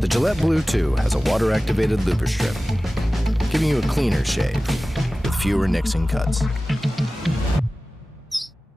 The Gillette Blue 2 has a water activated Lubrastrip, giving you a cleaner shave with fewer nicks and cuts.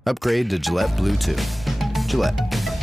Upgrade to Gillette Blue 2. Gillette,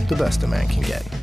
the best a man can get.